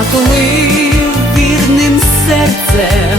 Затулив вірним серцем,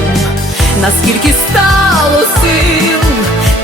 наскільки стало сил,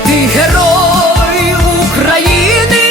ти герой України,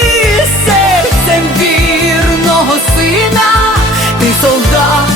серцем вірного сина, ти солдат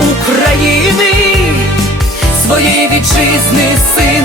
України, своєї вітчизни син,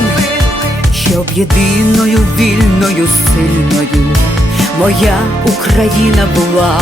щоб єдиною вільною сильною моя Україна була,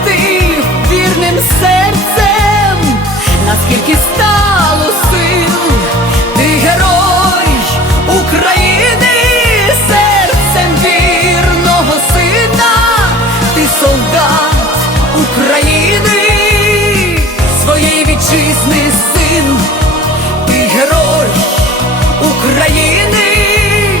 України,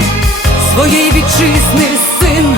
своєї вітчизни син.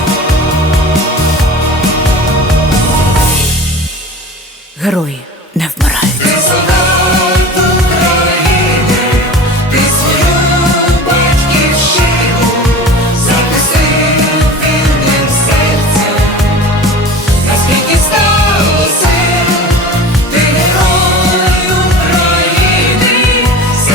Герой.